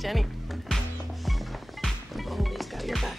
Jenny. Oh, I've always got your back.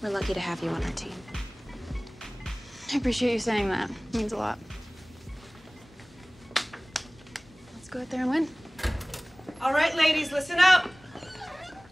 We're lucky to have you on our team. I appreciate you saying that. It means a lot. Let's go out there and win. All right, ladies, listen up.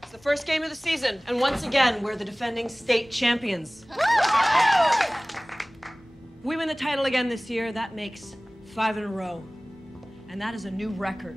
It's the first game of the season, and once again, we're the defending state champions. we win the title again this year, that makes five in a row. And that is a new record.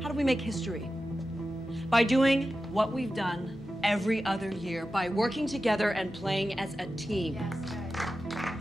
How do we make history? By doing what we've done every other year, by working together and playing as a team.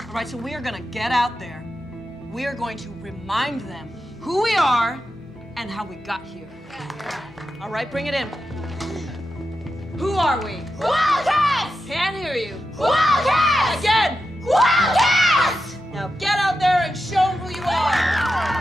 All right, so we are gonna get out there. We are going to remind them who we are and how we got here. All right, bring it in. Who are we? Wildcats! Can't hear you. Wildcats! Again. Wildcats! Now get out there and show them who you are.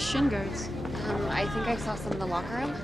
Shin guards? Um, I think I saw some in the locker room.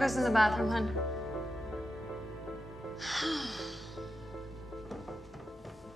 Goes in the bathroom, hun.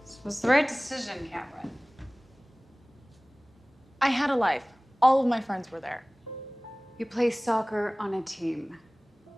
This was the right decision, Cameron. I had a life. All of my friends were there. You play soccer on a team.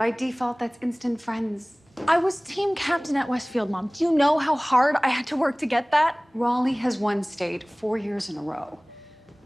By default, that's instant friends. I was team captain at Westfield, Mom. Do you know how hard I had to work to get that? Raleigh has won state four years in a row.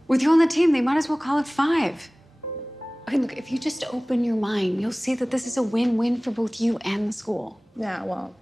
With you on the team, they might as well call it five. Look, if you just open your mind, you'll see that this is a win-win for both you and the school. Yeah, well,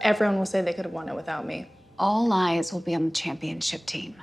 everyone will say they could have won it without me. All eyes will be on the championship team.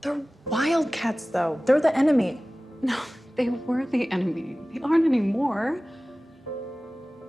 They're Wildcats, though. They're the enemy. No, they were the enemy. They aren't anymore.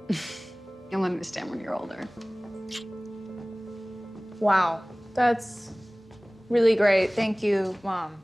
You'll understand when you're older. Wow, that's really great. Thank you, Mom.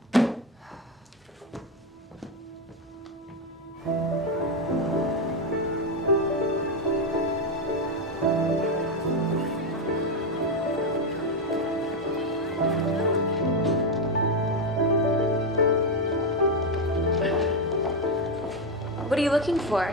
Looking for?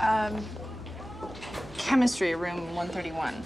Um, chemistry, room 131.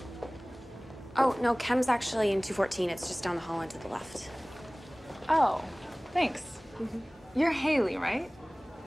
Oh, no, Chem's actually in 214. It's just down the hall and to the left. Oh, thanks. You're Haley, right?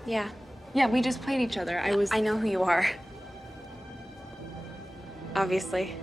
Yeah. Yeah, we just played each other. I was. I know who you are. Obviously.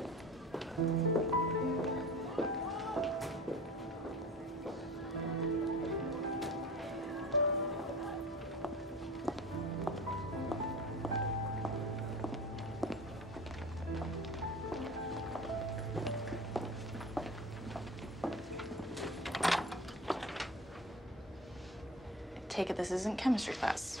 Take it this isn't chemistry class.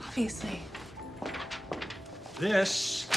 Obviously. This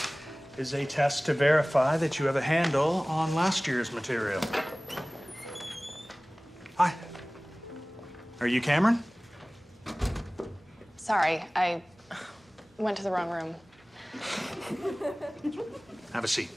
is a test to verify that you have a handle on last year's material. Hi. Are you Cameron? Sorry, I went to the wrong room. Have a seat.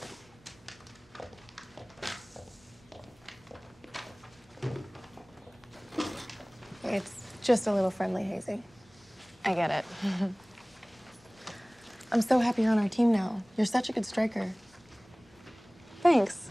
It's just a little friendly hazing. I get it. I'm so happy you're on our team now. You're such a good striker. Thanks.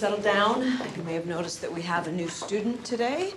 Settle down. You may have noticed that we have a new student today.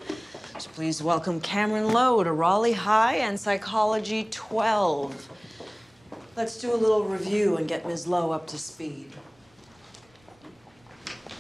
So please welcome Cameron Lowe to Raleigh High and Psychology 12. Let's do a little review and get Ms. Lowe up to speed.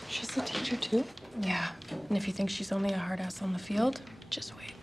She's a teacher too? Yeah, and if you think she's only a hard ass on the field, just wait.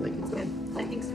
Like it's in. I think so.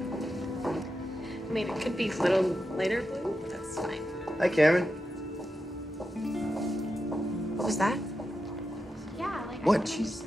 I mean, it could be a little lighter blue, but that's fine. Hi, Cameron. What was that? Yeah, like what? She's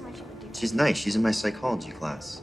she's nice. She's in my psychology class.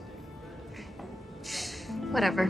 Whatever.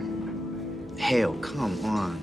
Hale, come on.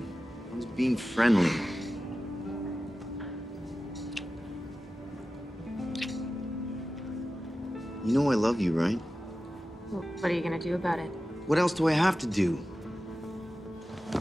I was being friendly. You know I love you, right? Well, what are you gonna do about it? What else do I have to do?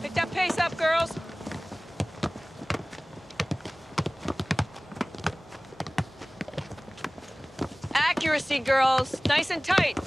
Pick that pace up, girls. Accuracy, girls. Nice and tight.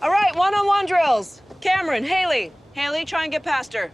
All right, one-on-one drills. Cameron, Haley. Haley, try and get past her.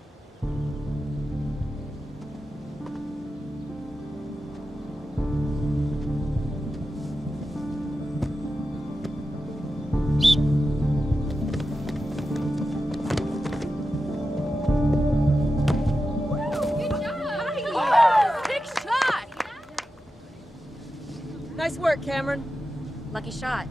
Nice Cameron. Lucky shot.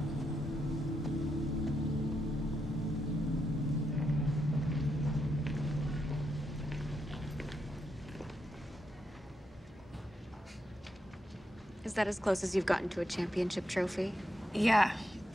Is that as close as you've gotten to a championship trophy? Yeah,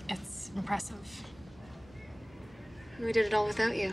it's impressive. We did it all without you.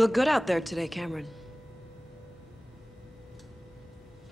You look good out there today, Cameron.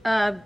Uh,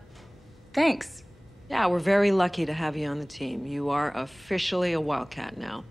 thanks. Yeah, we're very lucky to have you on the team. You are officially a Wildcat now.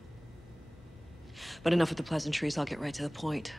But enough with the pleasantries, I'll get right to the point.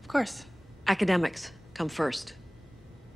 Of course. Academics come first.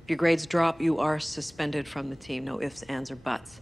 If your grades drop, you are suspended from the team. No ifs, ands, or buts.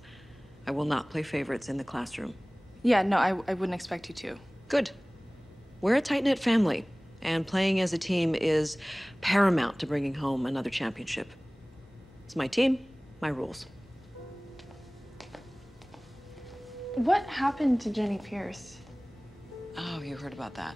I will not play favorites in the classroom. Yeah, no, I, I wouldn't expect you to. Good. We're a tight knit family, and playing as a team is paramount to bringing home another championship. It's my team, my rules. What happened to Jenny Pierce? Oh, you heard about that.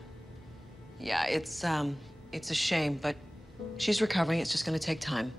Yeah, it's um it's a shame, but she's recovering. It's just gonna take time.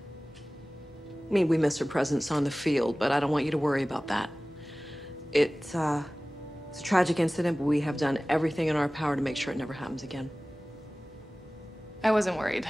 I mean, we miss her presence on the field, but I don't want you to worry about that. It uh it's a tragic incident, but we have done everything in our power to make sure it never happens again. I wasn't worried.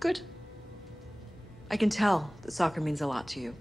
Good. I can tell that soccer means a lot to you.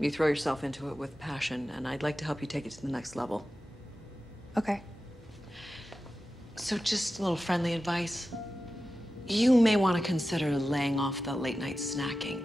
You throw yourself into it with passion, and I'd like to help you take it to the next level. Okay. So, just a little friendly advice. You may want to consider laying off the late night snacking.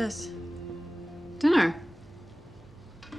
This? Dinner.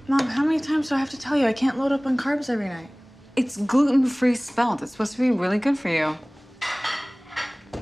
Mom, how many times do I have to tell you I can't load up on carbs every night? It's gluten-free spelt. It's supposed to be really good for you.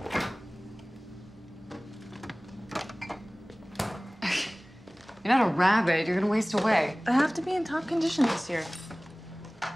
You're not a rabbit. You're gonna waste away. I have to be in top condition this year. Are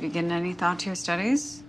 you getting any thought to your studies?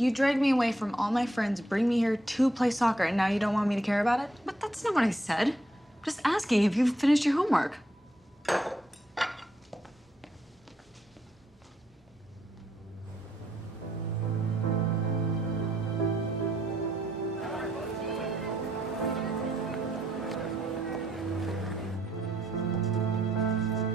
You dragged me away from all my friends, bring me here to play soccer, and now you don't want me to care about it? But that's not what I said. I'm just asking if you've finished your homework.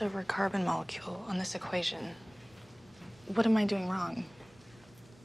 Leftover carbon molecule on this equation. What am I doing wrong?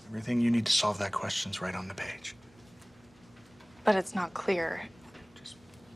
Everything you need to solve that question's right on the page. But it's not clear.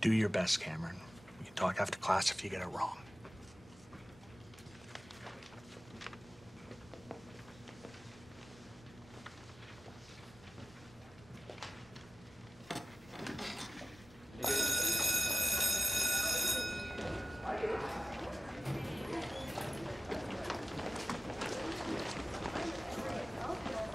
Do your best, Cameron. We can talk after class if you get it wrong.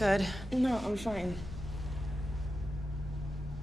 Good. No, I'm fine.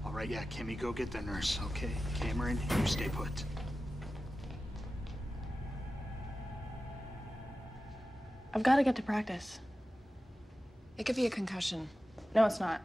All right, yeah, Kimmy, go get the nurse, okay? Cameron, you stay put. I've got to get to practice. It could be a concussion. No, it's not.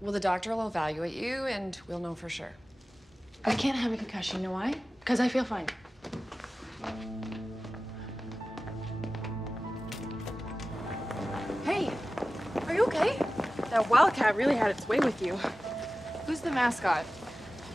Well, the doctor will evaluate you and we'll know for sure. I can't have a concussion. You know why? Because I feel fine. Hey, are you okay? That wildcat really had its way with you. Who's the mascot?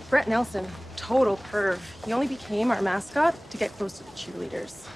Brett Nelson, total perv. He only became our mascot to get close to the cheerleaders.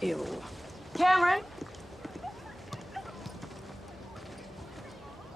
Ew. Cameron!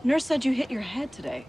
Nurse said you hit your head today.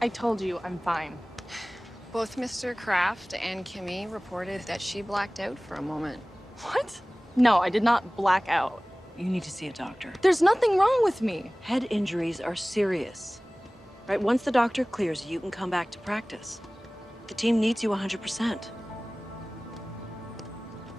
I told you I'm fine. Both Mr. Kraft and Kimmy reported that she blacked out for a moment. What? No, I did not black out. You need to see a doctor. There's nothing wrong with me. Head injuries are serious. Right? Once the doctor clears you, you can come back to practice. The team needs you 100%.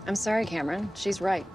I'm sorry, Cameron. She's right.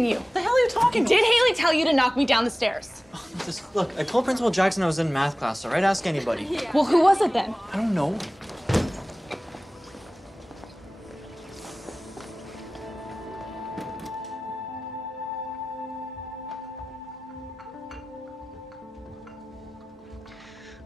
On purpose, didn't you? The hell are you talking Did Haley tell you to knock me down the stairs? Just, look, I told Principal Jackson I was in math class, all right? Ask anybody. Well, who was it then? I don't know.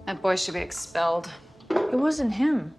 That boy should be expelled. It wasn't him.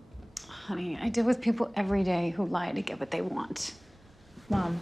Honey, I deal with people every day who lie to get what they want. Mom,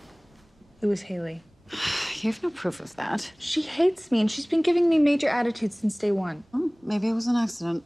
it was Haley. You have no proof of that. She hates me and she's been giving me major attitude since day one. Oh, maybe it was an accident.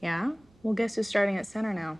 Yeah? Well, guess who's starting at center now?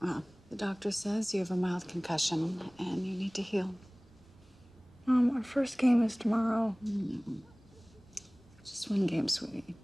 Well, the doctor says you have a mild concussion and you need to heal. Mom, our first game is tomorrow. Mm. Just one game, sweetie.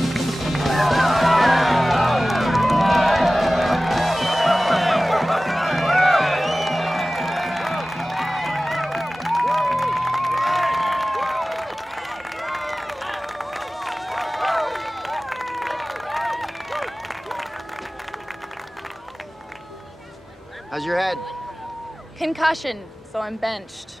Concussion, so I'm benched.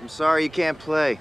I'm sorry you can't play.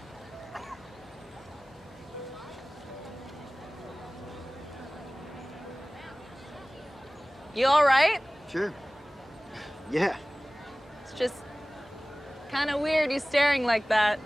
You all right? Sure. Yeah. It's just kind of weird you staring like that.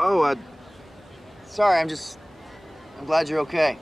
Oh, uh, sorry, I'm just, I'm glad you're okay.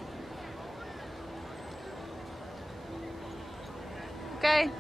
Okay.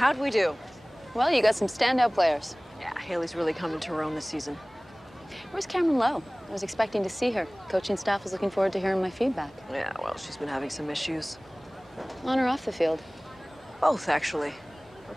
How'd we do? Well, you got some standout players. Yeah, Haley's really coming to her own this season. Where's Cameron Lowe? I was expecting to see her. Coaching staff was looking forward to hearing my feedback. Yeah, well, she's been having some issues. On or off the field? Both, actually.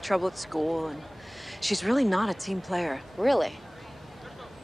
Trouble at school, and she's really not a team player. Really?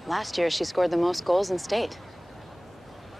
Last year, she scored the most goals in state.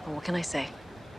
Well, what can I say?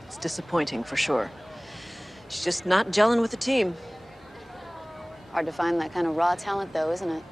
It's disappointing, for sure. She's just not gelling with the team. Hard to find that kind of raw talent, though, isn't it?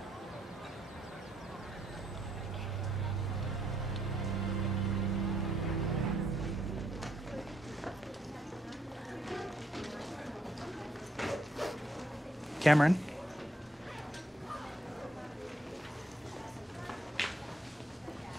Cameron?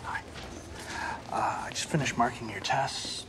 Hi. Uh, I just finished marking your tests.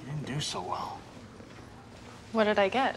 You didn't do so well. What did I get?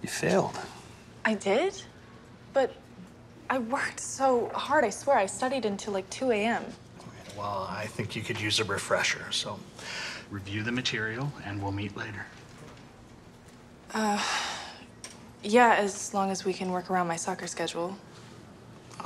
You failed. I did? But I worked so hard, I swear. I studied until like 2 a.m. Well, I think you could use a refresher, so review the material and we'll meet later. Uh, yeah, as long as we can work around my soccer schedule.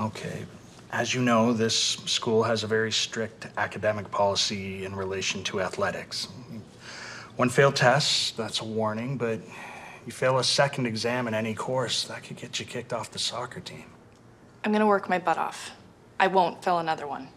Okay. As you know, this school has a very strict academic policy in relation to athletics. One failed test, that's a warning, but you fail a second exam in any course, that could get you kicked off the soccer team. I'm gonna work my butt off. I won't fail another one.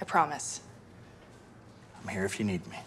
I promise. I'm here if you need me.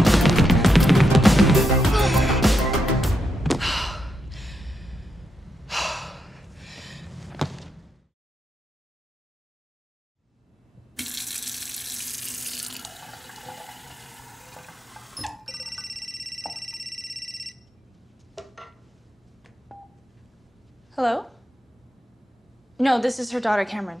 No, this is her daughter, Cameron.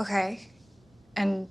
Okay. And.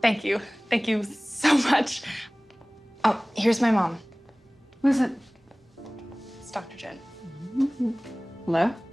Thank you. Thank you so much. Oh, here's my mom. Who's it? It's Dr. Jen. Hello?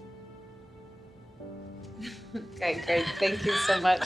Okay, great. Thank you so much.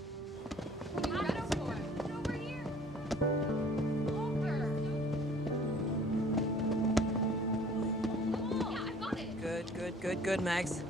Good, good, good, good, Mags.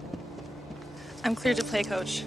I'm clear to play, coach.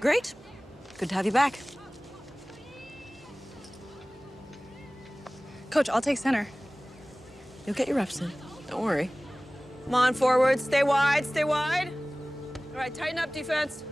Great. Good to have you back. Coach, I'll take center. You'll get your reps in. Don't worry. Come on, forward. Stay wide, stay wide. All right, tighten up defense.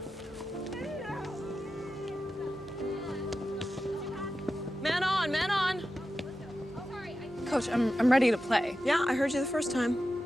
Coach, I'm, I'm ready to play. Yeah, I heard you the first time.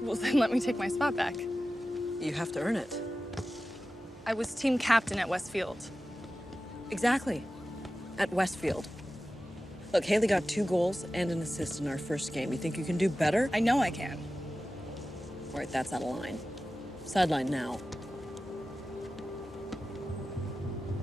Well, then let me take my spot back. You have to earn it. I was team captain at Westfield. Exactly. At Westfield. Look, Haley got two goals and an assist in our first game. You think you can do better? I know I can. All right, that's out of line. Sideline now.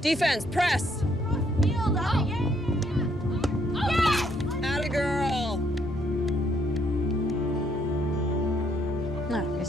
Defense, press! Atta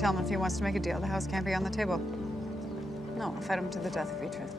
tell him if he wants to make a deal, the house can't be on the table. No, I'll fight him to the death if he tries.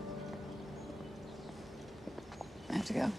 I have to go.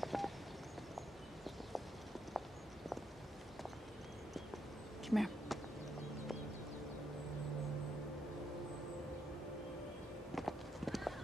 Come here.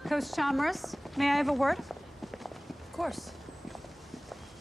Coach Chalmers, may I have a word? Of course.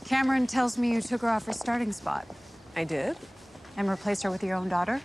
Cameron tells me you took her off her starting spot I did. and replaced her with your own daughter.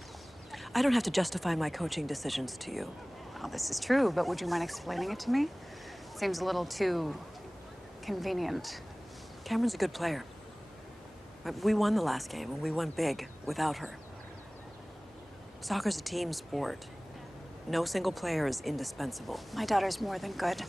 I don't have to justify my coaching decisions to you. Well, this is true, but would you mind explaining it to me? Seems a little too convenient. Cameron's a good player. But We won the last game, and we won big without her. Soccer's a team sport. No single player is indispensable. My daughter's more than good.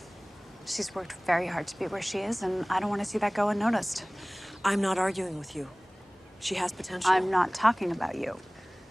She's worked very hard to be where she is, and I don't want to see that go unnoticed. I'm not arguing with you. She has potential. I'm not talking about you.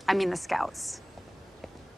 I mean the scouts.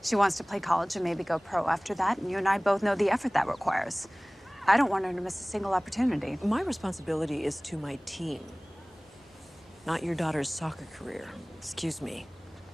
She wants to play college and maybe go pro after that, and you and I both know the effort that requires. I don't want her to miss a single opportunity. My responsibility is to my team, not your daughter's soccer career. Excuse me.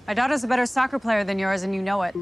My daughter's a better soccer player than yours, and you know it.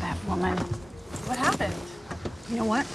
That woman. What happened? You know what?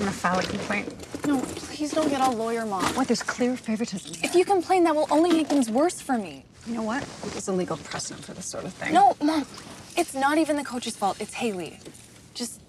I'm gonna file a complaint. No, please don't get all lawyer mom. What? There's clear favoritism. If you complain, that will only make things worse for me. You know what? There's a legal precedent for this sort of thing. No, mom. It's not even the coach's fault. It's Haley. Just,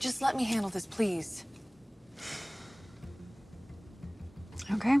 just let me handle this, please. Okay.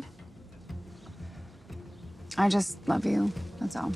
I just love you. That's all.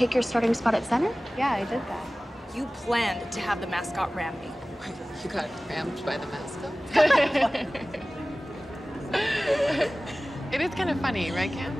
Take your starting spot at center? Yeah, I did that. You planned to have the mascot ram me. You got rammed by the mascot? it is kind of funny, right, Cam?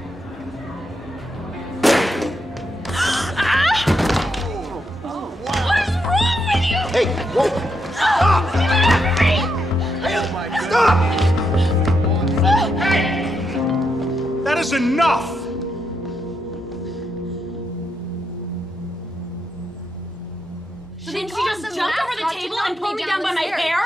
What is wrong with you? Hey, whoa! Stop! Get away from me! Stop! Hey! That is enough!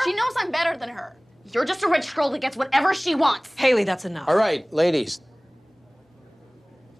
She knows I'm better than her. You're just a rich girl that gets whatever she wants. Haley, that's enough. All right, ladies.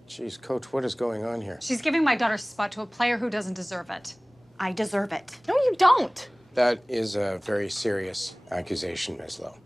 Jeez, Coach, what is going on here? She's giving my daughter's spot to a player who doesn't deserve it. I deserve it. No, you don't. That is a very serious accusation, Ms. Lowe.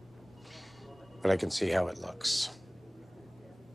But I can see how it looks.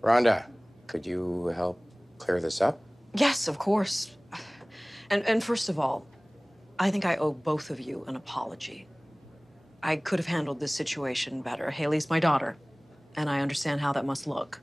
Rhonda, could you help clear this up? Yes, of course. And, and first of all, I think I owe both of you an apology. I could have handled this situation better. Haley's my daughter. and I understand how that must look.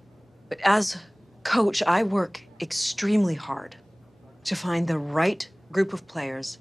But as coach, I work extremely hard to find the right group of players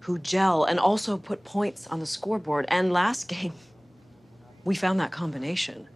who gel and also put points on the scoreboard. And last game, we found that combination.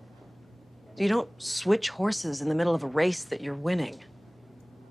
You don't switch horses in the middle of a race that you're winning.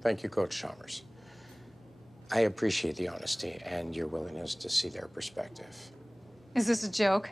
Thank you, Coach Chalmers. I appreciate the honesty and your willingness to see their perspective. Is this a joke?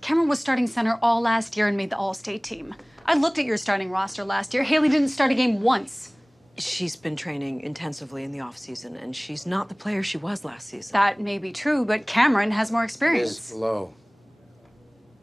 Cameron was starting center all last year and made the All-State team. I looked at your starting roster last year. Haley didn't start a game once. She's been training intensively in the offseason, and she's not the player she was last season. That may be true, but Cameron has more experience. Ms. Lowe.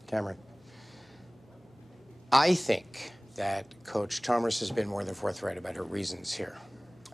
Cameron. I think that Coach Thomas has been more than forthright about her reasons here.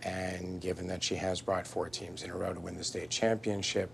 And given that she has brought four teams in a row to win the state championship,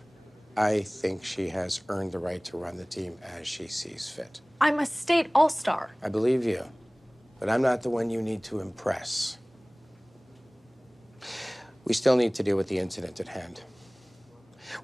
I think she has earned the right to run the team as she sees fit. I'm a state all star. I believe you, but I'm not the one you need to impress. We still need to deal with the incident at hand.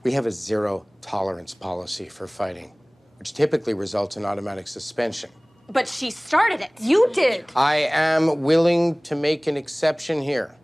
We have a zero tolerance policy for fighting, which typically results in automatic suspension. But she started it. You did. I am willing to make an exception here.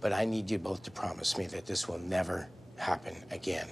But I need you both to promise me that this will never happen again.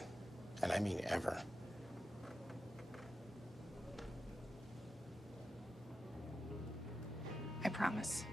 And I mean ever. I promise.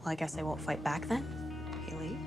Well, I guess I won't fight back then, Haley.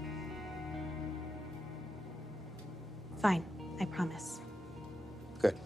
Fine, I promise. Good.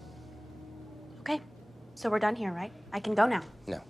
Okay, so we're done here, right? I can go now. No.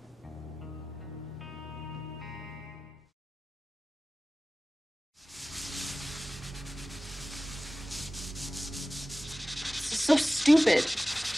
Stupid.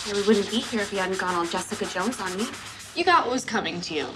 Yeah, we wouldn't be here if you hadn't gone all Jessica Jones on me. You got what was coming to you.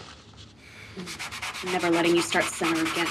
I'm never letting you start center again.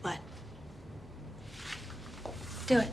What? Do it.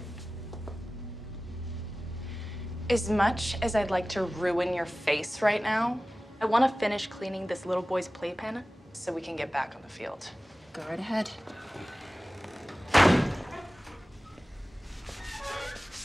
As much as I'd like to ruin your face right now, I want to finish cleaning this little boy's playpen so we can get back on the field. Go right ahead.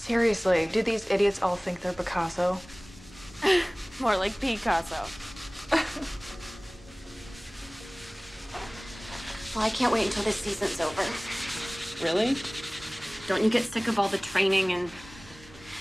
Seriously, do these idiots all think they're Picasso? More like Picasso. Well, I can't wait until this season's over. Really? Don't you get sick of all the training and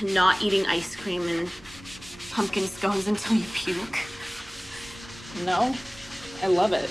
not eating ice cream and pumpkin scones until you puke? No. I love it.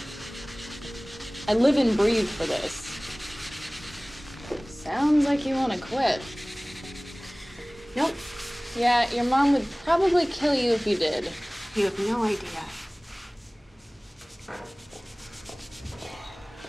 I live and breathe for this. Sounds like you want to quit. Nope. Yeah, your mom would probably kill you if you did. You have no idea.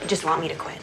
You just want me to quit.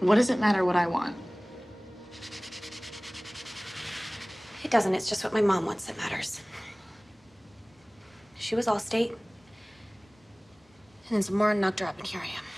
What does it matter what I want? It doesn't. It's just what my mom wants that matters. She was all state. And then Zamora knocked her up, and here I am.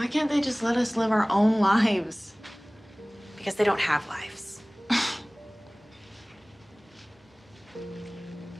Why can't they just let us live our own lives? Because they don't have lives.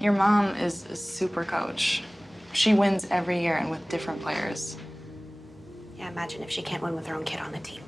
Your mom is a super coach. She wins every year and with different players. Yeah, imagine if she can't win with her own kid on the team.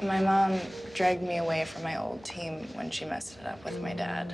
My mom dragged me away from my old team when she messed it up with my dad.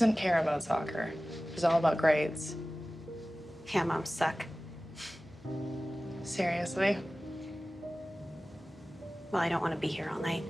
Doesn't care about soccer. She's all about grades. Yeah, moms suck. Seriously? Well, I don't want to be here all night.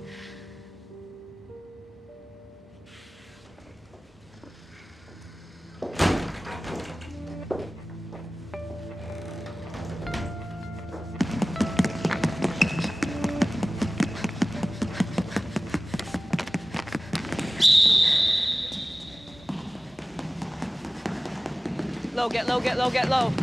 Low, get low, get low, get low.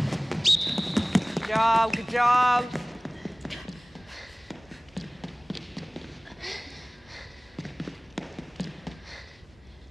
Good job, good job.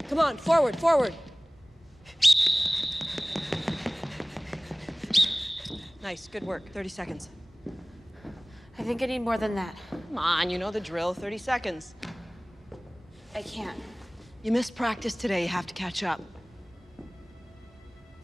Come on, forward, forward. Nice, good work. 30 seconds. I think I need more than that. Come on, you know the drill. 30 seconds. I can't. You missed practice today. You have to catch up.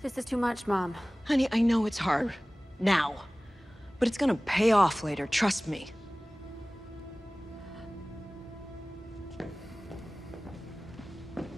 This is too much, Mom. Honey, I know it's hard now, but it's gonna pay off later. Trust me.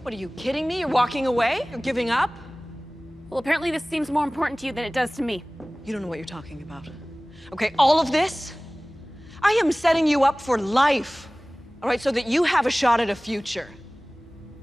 What are you kidding me? You're walking away? You're giving up? Well, apparently this seems more important to you than it does to me. You don't know what you're talking about. Okay, all of this, I am setting you up for life, all right, so that you have a shot at a future.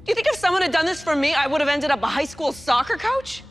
Do you think if someone had done this for me, I would have ended up a high school soccer coach?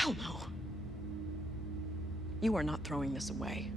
Hell no. You are not throwing this away.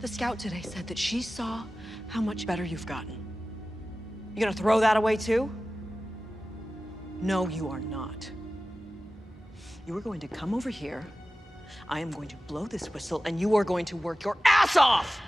The scout today said that she saw how much better you've gotten. You gonna throw that away too? No, you are not. You are going to come over here. I am going to blow this whistle, and you are going to work your ass off!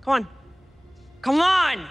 Come on. Come on!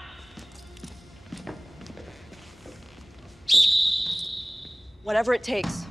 Whatever it takes.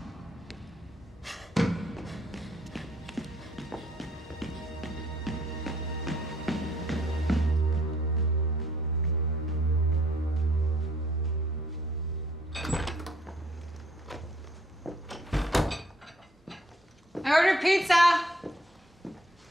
I ordered pizza.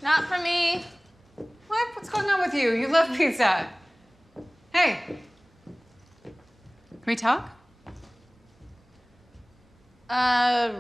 Not for me. What? What's going on with you? You love pizza. Hey. Can we talk? Uh,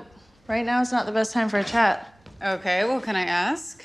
right now is not the best time for a chat. Okay, well, can I ask?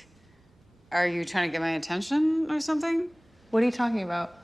Are you trying to get my attention or something? What are you talking about?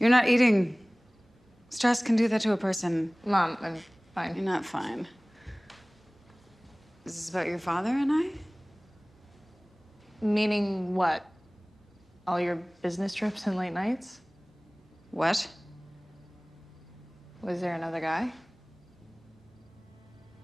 You're not eating. Stress can do that to a person. Mom, I'm fine. You're not fine. Is this about your father and I? Meaning what? All your business trips and late nights? What? Was there another guy?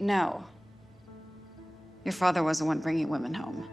No. Your father was the one bringing women home.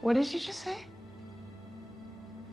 What did you just say?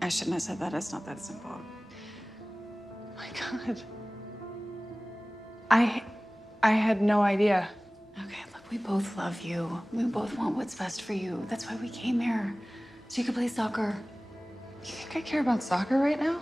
I shouldn't have said that. It's not that simple. my God. I, I had no idea. Okay, we both love you. We both want what's best for you. That's why we came here. So you could play soccer. You think I care about soccer right now?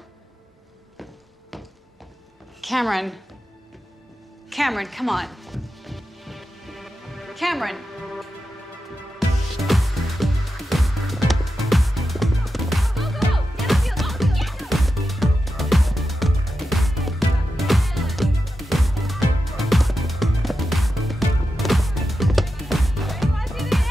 Cameron. Cameron, come on. Cameron.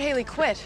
Heard Haley quit.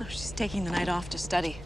No, she's taking the night off to study.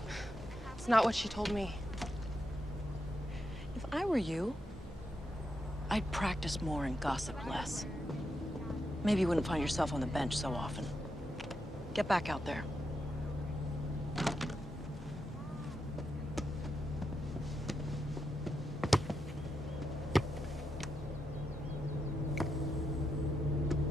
It's not what she told me. If I were you, I'd practice more and gossip less. Maybe you wouldn't find yourself on the bench so often. Get back out there.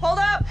Hold up!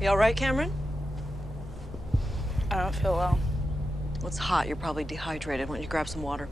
You all right, Cameron? I don't feel well. Well, it's hot. You're probably dehydrated. Why don't you grab some water?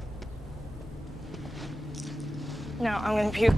No, I'm gonna puke.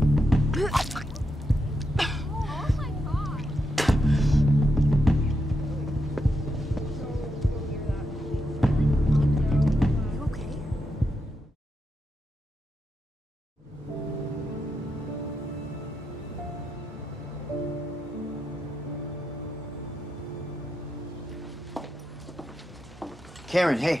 Cameron, hey.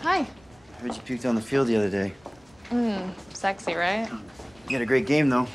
Hi. I heard you puked on the field the other day. Mmm, sexy, right? You had a great game, though.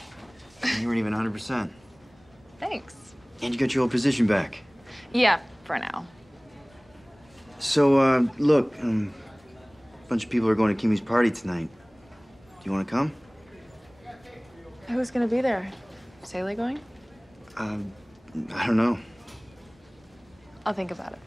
You weren't even 100%. Thanks. And you got your old position back. Yeah, for now. So, uh, look, um, a bunch of people are going to Kimmy's party tonight. Do you want to come? Who's gonna be there? Saley going? Um, I don't know. I'll think about it.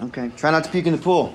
Okay. Try not to puke in the pool.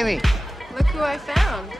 Kimmy. Look who I found.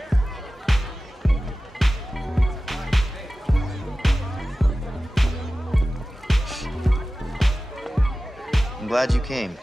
I'm glad you came.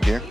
Beer?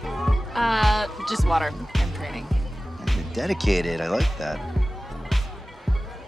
Uh, just water. I'm training. You're dedicated. I like that.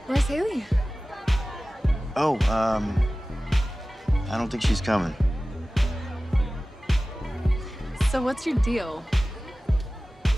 Where's Haley? Oh, um, I don't think she's coming. So what's your deal?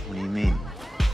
What do you mean?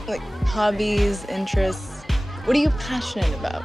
Like hobbies, interests? What are you passionate about?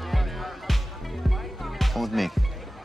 Come with me.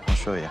I'll show you.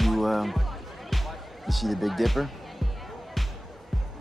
You, uh, you see the Big Dipper?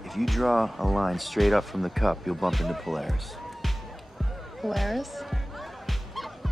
If you draw a line straight up from the cup, you'll bump into Polaris. Polaris?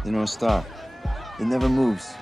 You know a star. It never moves.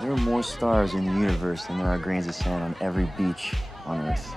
There are more stars in the universe than there are grains of sand on every beach on Earth.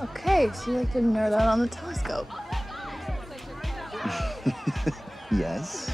Okay, so you like to nerd out on the telescope. Yes.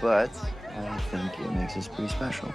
But I think it makes us pretty special.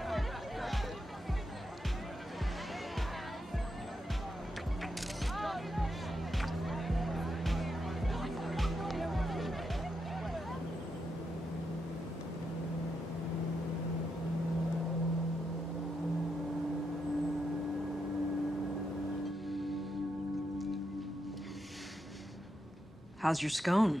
How's your scone?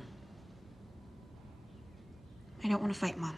I don't want to fight, Mom.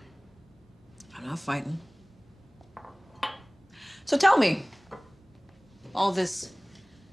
I'm not fighting. So tell me, all this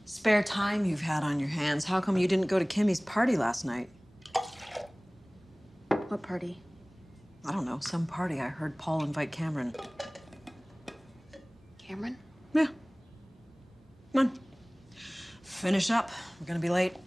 spare time you've had on your hands, how come you didn't go to Kimmy's party last night? What party? I don't know, some party. I heard Paul invite Cameron. Cameron? Yeah. Come on. Finish up. We're gonna be late.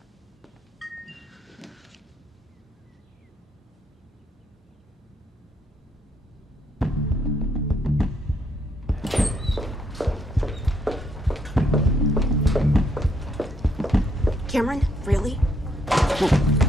Cameron? Really?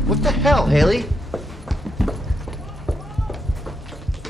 What the hell, Haley?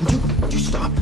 Would you, would you stop?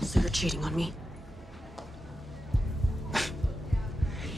So you're cheating on me?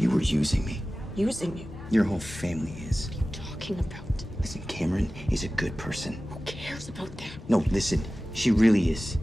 You were using me. Using you? Your whole family is. What are you talking about? Listen, Cameron is a good person. Who cares about that? No, listen, she really is.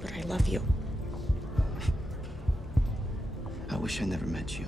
But I love you. I wish I never met you.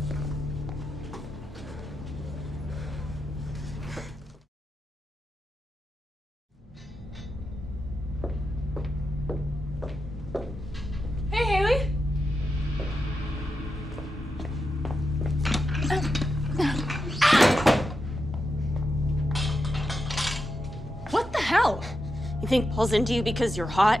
Paul's into you because you're hot?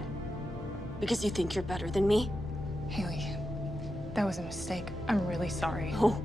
Because you think you're better than me? Haley, that was a mistake. I'm really sorry. Oh,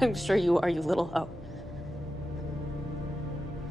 I'm sure you are, you little hoe.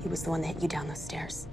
He was the one that hit you down those stairs.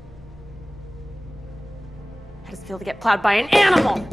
How does it feel to get plowed by an animal?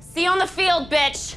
See you on the field, bitch!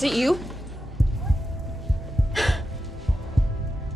Was it you?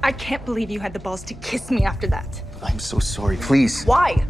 I can't believe you had the balls to kiss me after that. I'm so sorry. Please. Why?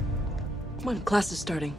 Come on, class is starting.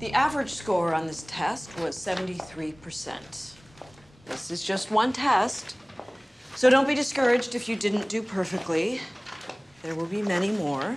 The average score on this test was 73%. This is just one test, so don't be discouraged if you didn't do perfectly. There will be many more.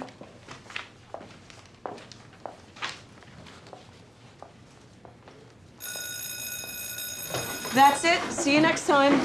That's it. See you next time.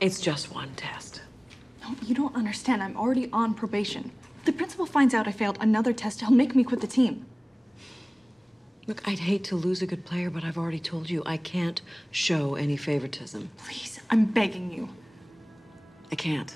It's just one you don't understand. I'm already on probation. If the principal finds out I failed another test, he'll make me quit the team. Look, I'd hate to lose a good player, but I've already told you I can't show any favoritism. Please, I'm begging you. I can't.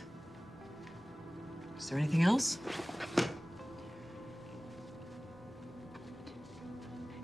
Is there anything else?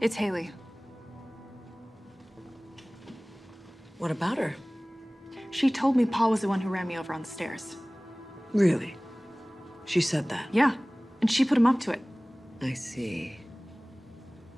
It's Haley. What about her? She told me Paul was the one who ran me over on the stairs. Really? She said that? Yeah, and she put him up to it. I see.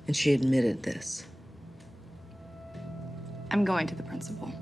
And she admitted this. I'm going to the principal.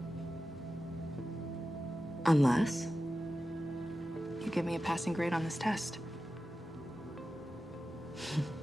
Unless? You give me a passing grade on this test.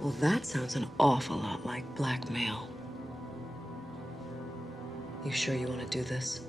Well, that sounds an awful lot like blackmail. You sure you want to do this?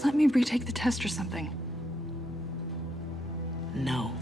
Just let me retake the test or something. No.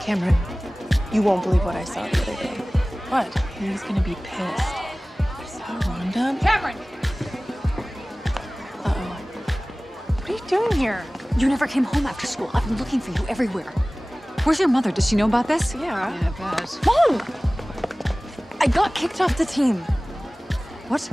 Cameron, you won't believe what I He's gonna be pissed. I saw Rhonda. Cameron! Uh-oh. What are you doing here? You never came home after school. I've been looking for you everywhere. Where's your mother? Does she know about this? Yeah. Yeah, I bet. Mom! I got kicked off the team. What?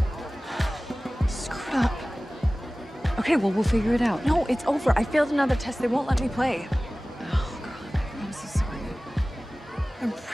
Screwed up. Okay, well, we'll figure it out. No, it's over. I failed another test. They won't let me play.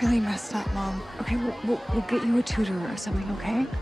Really messed up, Mom. Okay, we'll, we'll, we'll get you a tutor or something, okay?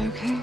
Okay.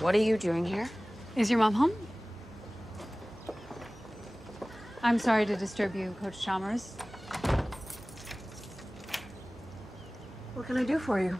What are you doing here? Is your mom home? I'm sorry to disturb you, Coach Chalmers. What can I do for you?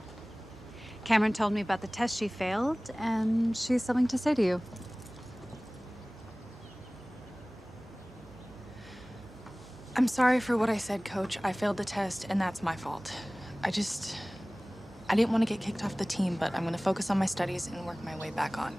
Cameron told me about the test she failed, and she has something to say to you. I'm sorry for what I said, Coach. I failed the test, and that's my fault. I just. I didn't want to get kicked off the team, but I'm going to focus on my studies and work my way back on.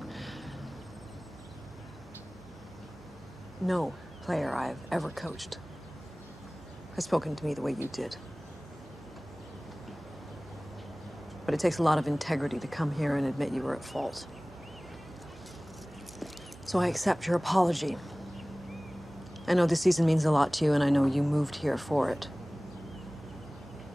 No player I've ever coached has spoken to me the way you did. But it takes a lot of integrity to come here and admit you were at fault. So I accept your apology. I know this season means a lot to you, and I know you moved here for it.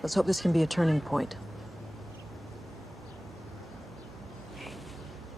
Let's hope this can be a turning point.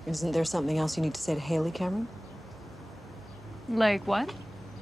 Isn't there something else you need to say to Haley, Cameron? Like what?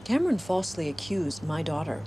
Cameron falsely accused my daughter.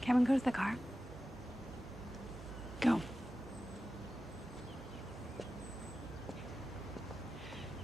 Cameron, go to the car. Go.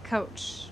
Coach,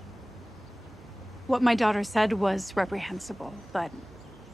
what my daughter said was reprehensible, but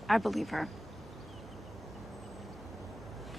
I believe her.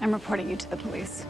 I'm reporting you to the police.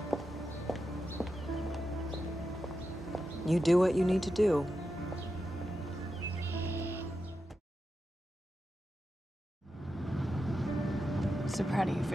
You do what you need to do.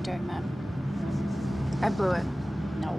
Doing that. I blew it. No.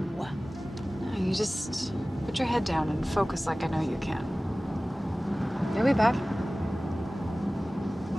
No, you just put your head down and focus like I know you can. You'll be back.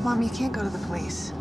Mom, you can't go to the police.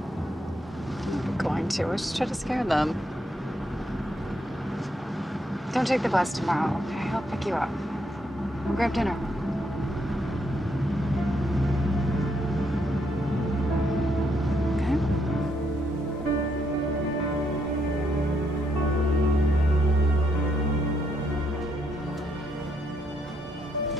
I'm going to. I just try to scare them. Don't take the bus tomorrow, okay? I'll pick you up. We'll grab dinner.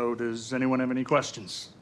So does anyone have any questions?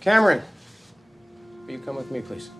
Cameron, will you come with me, please?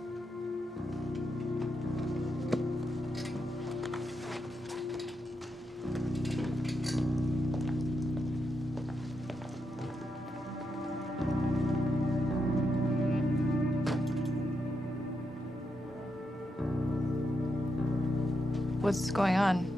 What's going on?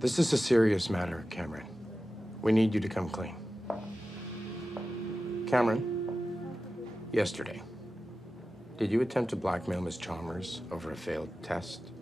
This is a serious matter, Cameron. We need you to come clean. Cameron, yesterday, did you attempt to blackmail Miss Chalmers over a failed test?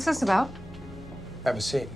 What's this about? Have a seat.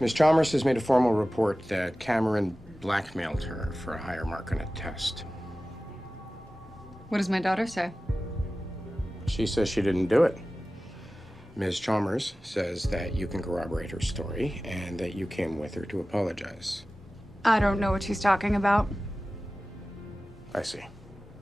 Miss Chalmers has made a formal report that Cameron blackmailed her for a higher mark on a test. What does my daughter say? She says she didn't do it. Ms. Chalmers says that you can corroborate her story and that you came with her to apologize. I don't know what she's talking about. I see.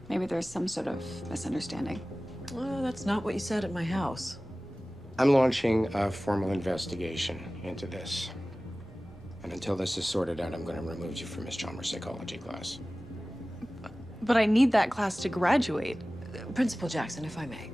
Maybe there's some sort of misunderstanding. Well, that's not what you said at my house. I'm launching a formal investigation into this. And until this is sorted out, I'm going to remove you from Miss Chalmers' psychology class. But I need that class to graduate. Principal Jackson, if I may.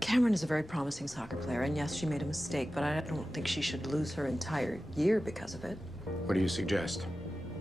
Cameron is a very promising soccer player, and yes, she made a mistake, but I don't think she should lose her entire year because of it. What do you suggest?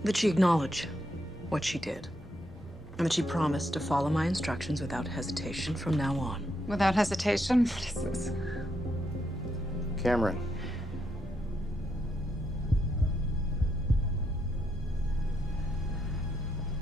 That she acknowledge what she did, and that she promised to follow my instructions without hesitation from now on. Without hesitation? What is this? Cameron.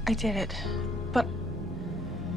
I did it, but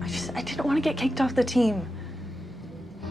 I just I didn't want to get kicked off the team.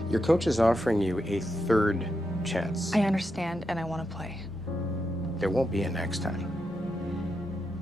Your coach is offering you a third chance. I understand and I want to play. There won't be a next time.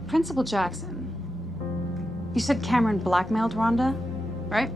Principal Jackson, you said Cameron blackmailed Rhonda, right?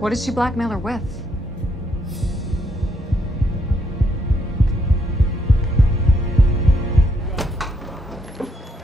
What did she blackmail her with?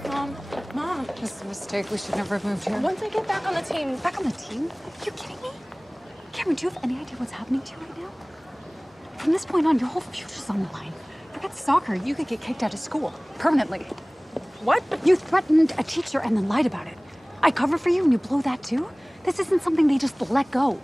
Mom, Mom. This is a mistake. We should never have moved here. Once I get back on the team. Back on the team? Are you kidding me? Cameron, do you have any idea what's happening to you right now? From this point on, your whole future's on the line. Forget soccer. You could get kicked out of school permanently. What? You threatened a teacher and then lied about it. I cover for you and you blow that too? This isn't something they just let go.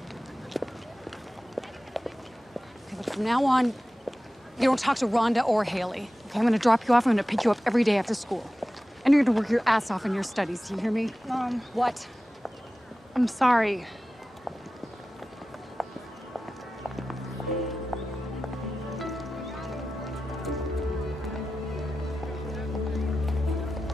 Okay, but from now on, you don't talk to Rhonda or Haley. Okay, I'm gonna drop you off. I'm gonna pick you up every day after school. And you're gonna work your ass off in your studies. Do you hear me? Mom, What? I'm sorry.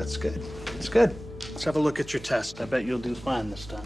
That's good. That's good. Let's have a look at your test. I bet you'll do fine this time.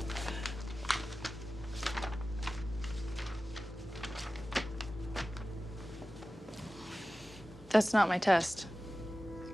That's not my test.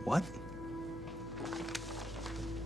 What?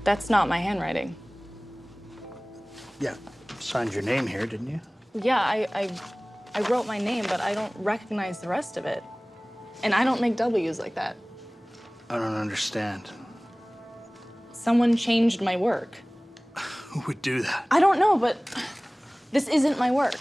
That's not my handwriting. Yeah, signed your name here, didn't you? Yeah, I, I, I wrote my name, but I don't recognize the rest of it. And I don't make W's like that. I don't understand. Someone changed my work. Who would do that? I don't know, but this isn't my work.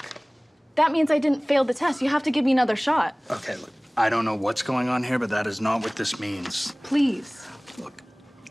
That means I didn't fail the test. You have to give me another shot. Okay, look, I don't know what's going on here, but that is not what this means. Please. Look,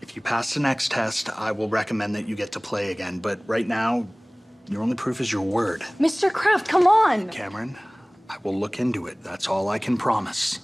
if you pass the next test, I will recommend that you get to play again. But right now, your only proof is your word. Mr. Kraft, come on. Cameron, I will look into it. That's all I can promise.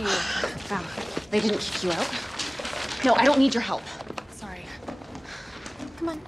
You. Wow. They didn't kick you out? No, I don't need your help. Sorry. Come on.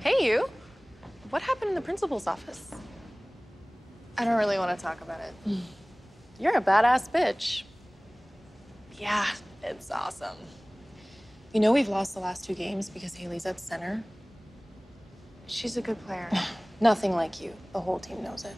Hey, you. What happened in the principal's office? I don't really want to talk about it. Mm. You're a badass bitch. Yeah, it's awesome. You know we've lost the last two games because Haley's at center? She's a good player. Nothing like you. The whole team knows it.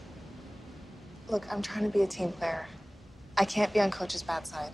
Look, I'm trying to be a team player. I can't be on coach's bad side.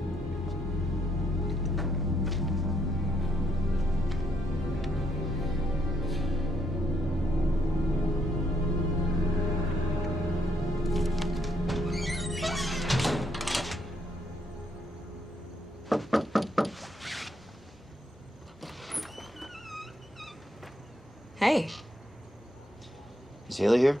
Haley here?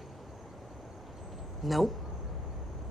Nope.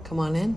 Come on in.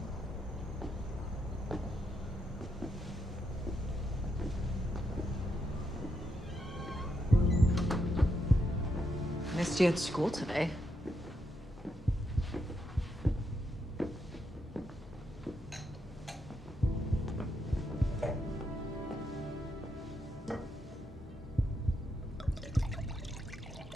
Missed you at school today.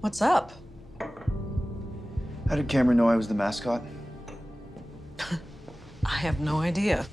What's up? How did Cameron know I was the mascot? I have no idea.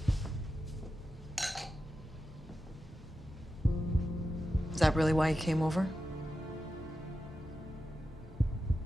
Is that really why you came over?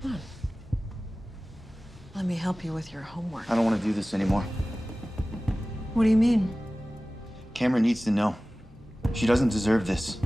Hmm. Let me help you with your homework. I don't want to do this anymore. What do you mean? Cameron needs to know. She doesn't deserve this.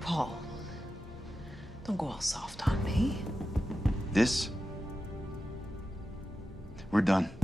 Paul, don't go all soft on me. This? We're done.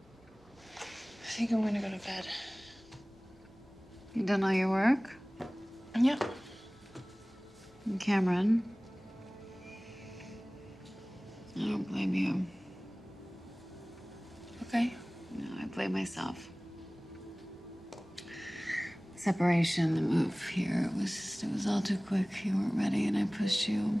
Separation, the move here, it was just, it was all too quick. You weren't ready and I pushed you.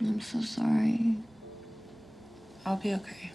I'm so sorry. I'll be okay.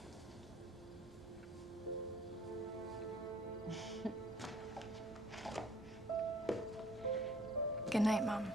Good night, Mom.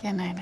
Good night,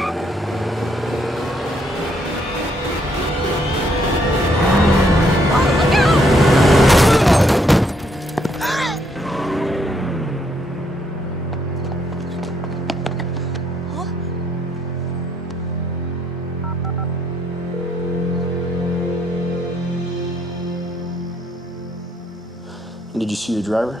driver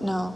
No.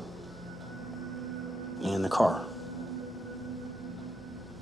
and the car?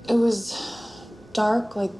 It was dark, like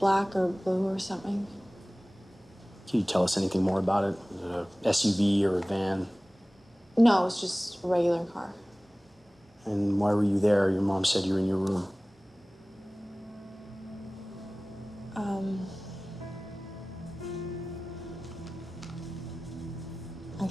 black or blue or something. Can you tell us anything more about it? Was it a SUV or a van? No, it was just a regular car. And why were you there? Your mom said you were in your room. Um,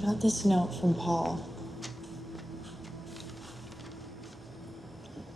got this note from Paul.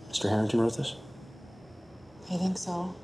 Mr. Harrington wrote this? I think so.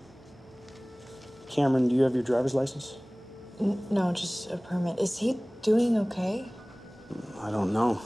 Cameron, do you have your driver's license? N- no, just a permit. Is he doing okay? Mm, I don't know.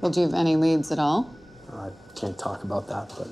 Well, do you have any leads at all? I can't talk about that, but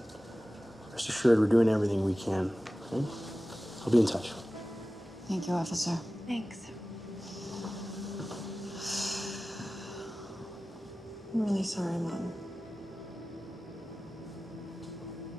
rest assured we're doing everything we can. Okay? I'll be in touch. Thank you, officer. Thanks. I'm really sorry, Mom.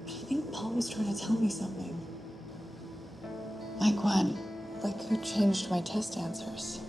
I think Paul was trying to tell me something. Like what? Like who changed my test answers.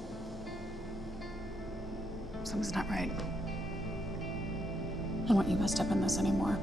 Something's not right. I don't want you messed up in this anymore.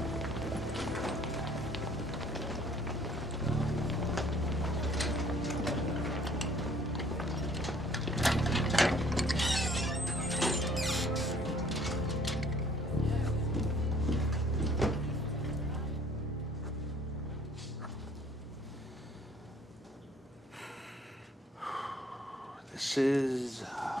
This is uh,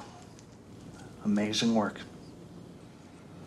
amazing work.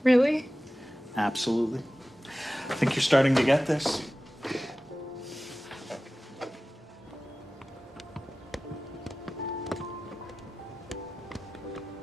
Really? Absolutely. I think you're starting to get this.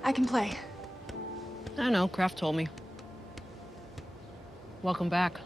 I can play. I know, Kraft told me. Welcome back.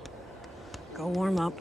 Go warm up.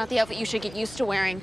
Not the outfit you should get used to wearing.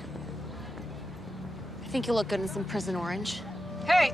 I think you'll look good in some prison orange. Hey!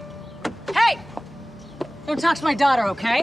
Hey! Don't talk to my daughter, okay?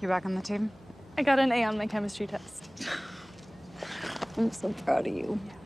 You back on the team? I got an A on my chemistry test. I'm so proud of you. Haley.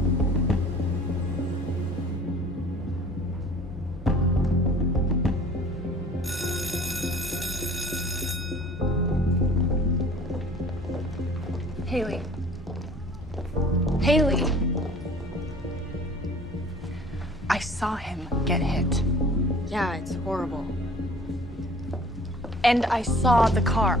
I saw the car.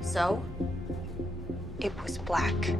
So? It was black.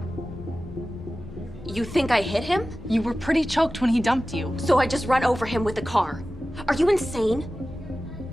You think I hit him? You were pretty choked when he dumped you. So I just run over him with the car. Are you insane?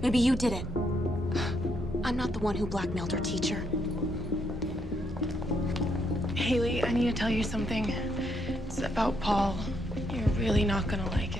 Maybe you did it. I'm not the one who blackmailed our teacher. Haley, I need to tell you something. It's about Paul. You're really not gonna like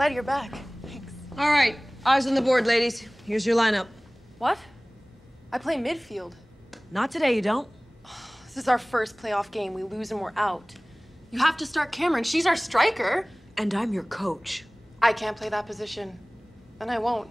glad you're back. Thanks. All right, eyes on the board, ladies. Here's your lineup. What? I play midfield. Not today, you don't. This is our first playoff game. We lose and we're out. You have to start Cameron. She's our striker. And I'm your coach. I can't play that position. And I won't.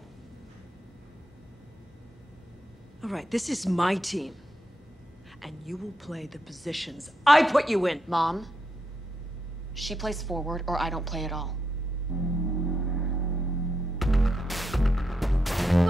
All right, this is my team. And you will play the positions I put you in. Mom, she plays forward or I don't play at all.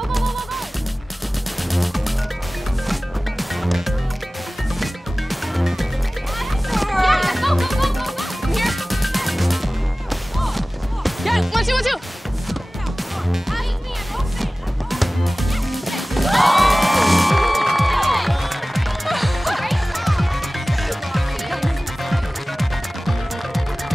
ここ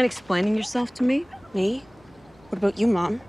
mind explaining yourself to me? Me? What about you, Mom?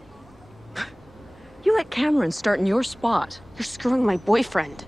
You let Cameron start in your spot. You're screwing my boyfriend.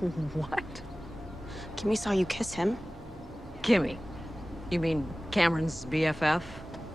What? Kimmy saw you kiss him. Kimmy. You mean Cameron's BFF?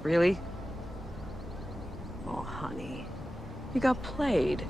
Really? Oh, honey. You got played.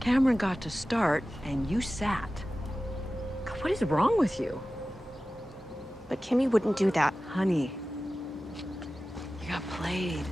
Cameron got to start, and you sat. God, what is wrong with you? But Kimmy wouldn't do that. Honey, you got played.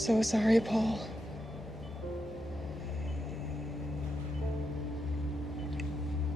So sorry, Paul.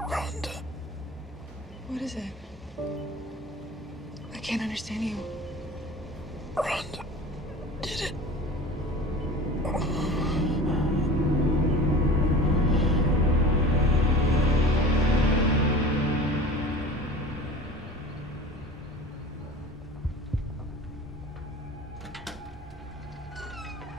Rhonda. What is it? I can't understand you. Rhonda did it.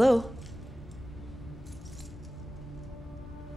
Hello?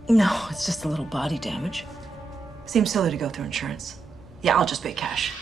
No, it's just a little body damage. Seems silly to go through insurance. Yeah, I'll just pay cash.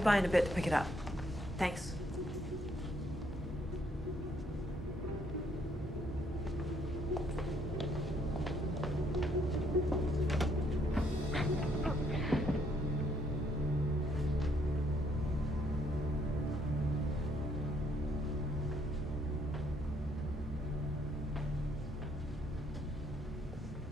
Be by in a bit to pick it up.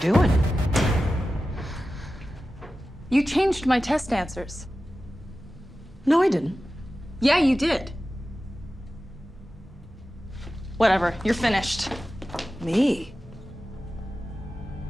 Doing? You changed my test answers. No, I didn't. Yeah, you did. Whatever, you're finished. Me?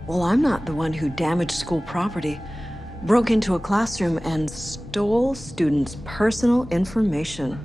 Well, I'm not the one who damaged school property, broke into a classroom, and stole students' personal information.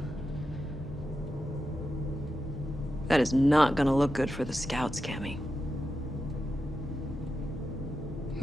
That is not gonna look good for the scouts, Cammy.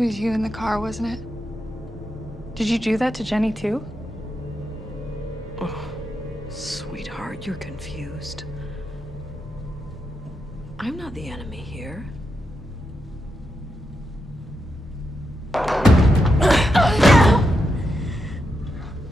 Was you in the car, wasn't it? Did you do that to Jenny too? Oh, sweetheart, you're confused. I'm not the enemy here.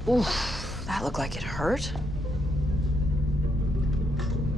Oof, that looked like it hurt.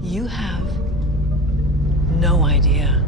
You have no idea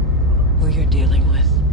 who you're dealing with.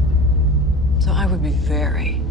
I would be very,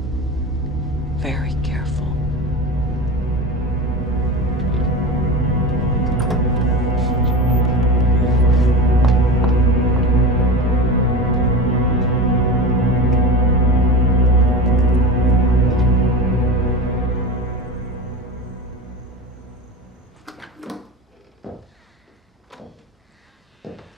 very careful.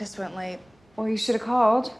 Practice went late. Well, you should have called.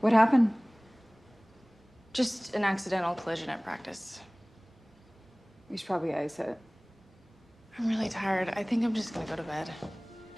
What happened? Just an accidental collision at practice. You should probably ice it. I'm really tired. I think I'm just gonna go to bed.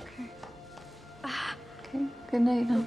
Okay, Okay, good night. Huh?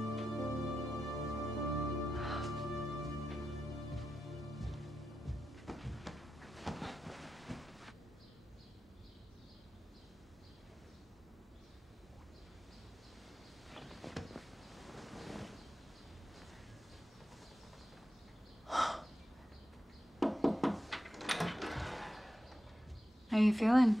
How you feeling?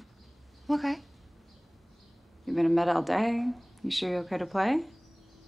Okay. You've been in bed all day. You sure you're okay to play?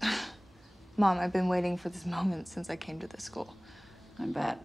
Mom, I've been waiting for this moment since I came to this school. I bet.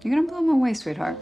You're gonna blow my way, sweetheart.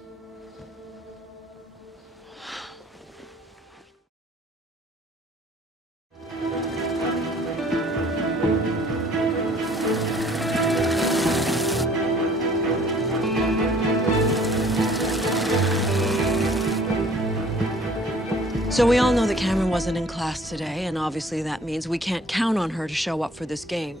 So we all know that Cameron wasn't in class today, and obviously that means we can't count on her to show up for this game.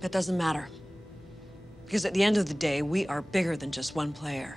That doesn't matter. Because at the end of the day, we are bigger than just one player.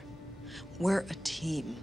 We're a team.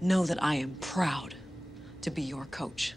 Know that I am proud to be your coach.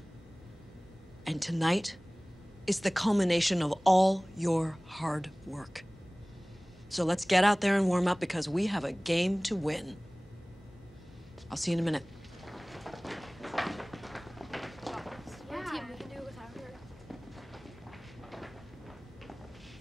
And tonight is the culmination of all your hard work. So let's get out there and warm up because we have a game to win. I'll see you in a minute.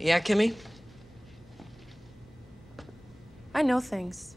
Yeah, Kimmy? I know things.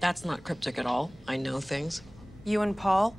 That's not cryptic at all. I know things. You and Paul?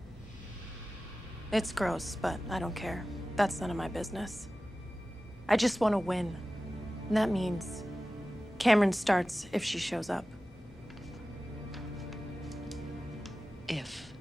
It's gross, but I don't care. That's none of my business. I just want to win. And that means Cameron starts if she shows up. If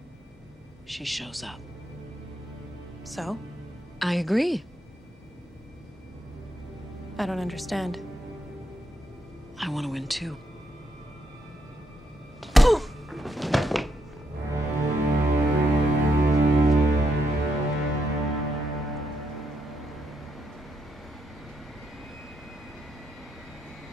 she shows up. So? I agree. I don't understand. I want to win too.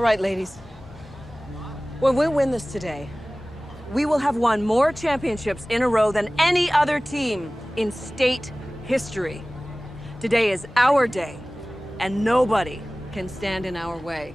All right, ladies. When we win this today, we will have won more championships in a row than any other team in state history. Today is our day, and nobody can stand in our way.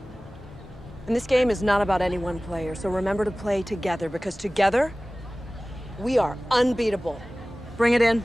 And this game is not about any one player, so remember to play together because together, we are unbeatable. Bring it in.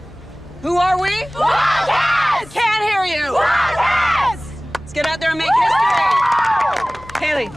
Who are we? Wildcats! Can't hear you! Wildcats! Let's get out there and make history! Haley.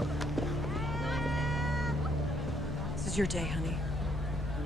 This is your day, honey.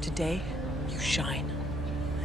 Today, you shine.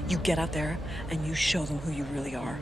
You get out there and you show them who you really are.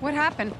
What happened?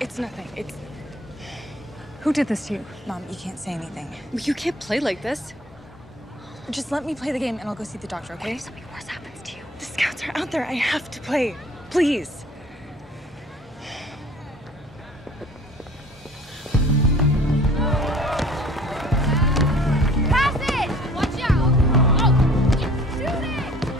It's nothing. It's. Who did this to you? Mom, you can't say anything. You can't play like this. Just let me play the game and I'll go see the doctor, okay? What if something worse happens to you? The scouts are out there. I have to play. Please.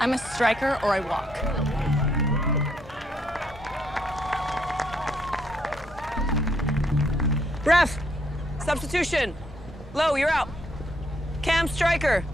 I'm a striker or I walk. Ref, substitution. Low, you're out. Cam striker.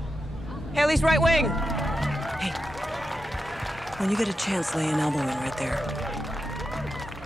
Haley's right wing. Hey, when you get a chance, lay an elbow in right there.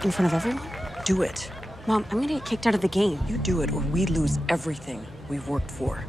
In front of everyone? Do it. Mom, I'm gonna get kicked out of the game. You do it or we lose everything we've worked for.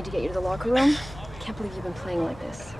Need to get you to the locker room. I can't believe you've been playing like this.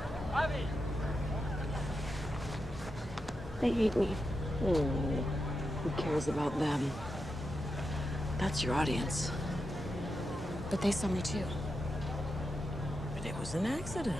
They hate me. Oh, who cares about them? That's your audience. But they saw me too. But it was an accident.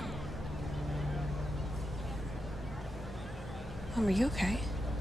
Mom, are you okay?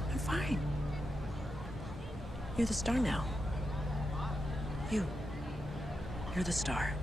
I'm fine. You're the star now. You. You're the star.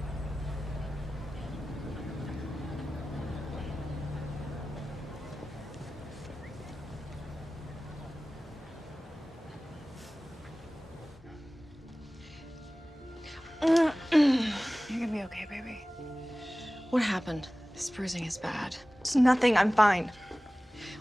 What happened? This bruising is bad. It's nothing. I'm fine.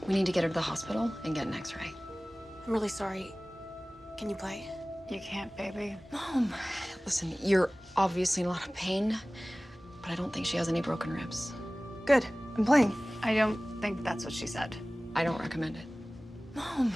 We need to get her to the hospital and get an x-ray. I'm really sorry. Can you play? You can't, baby. Mom, listen, you're obviously in a lot of pain, but I don't think she has any broken ribs. Good. I'm playing. I don't think that's what she said. I don't recommend it. Mom,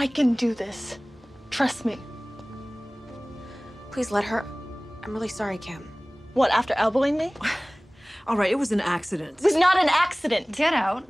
I can do this. Trust me. Please let her. I'm really sorry, Kim. What, after elbowing me? All right, it was an accident. It was not an accident. Get out.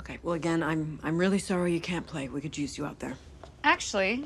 Okay, well again, I'm I'm really sorry you can't play. We could use you out there. Actually,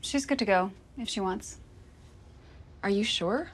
she's good to go if she wants. Are you sure?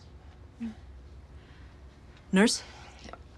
Nurse?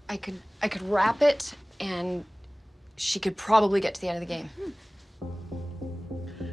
I could I could wrap it and she could probably get to the end of the game.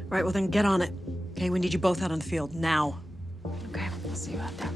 Right, well then get on it. Okay, we need you both out on the field now. Okay, I'll see you out there.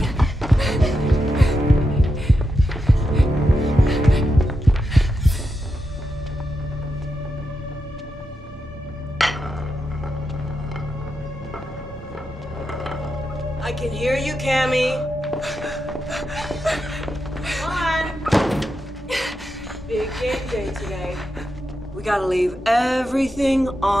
Everything on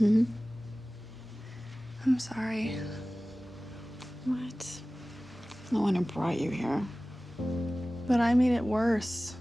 Mm-hmm. I'm sorry. What? No one had brought you here. But I made it worse.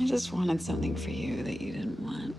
I just wanted something for you that you didn't want.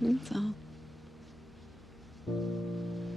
That's all.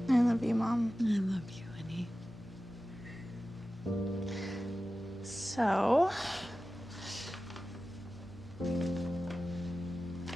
I love you, Mom. I love you, honey. So,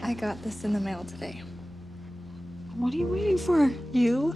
I got this in the mail today. What are you waiting for? You?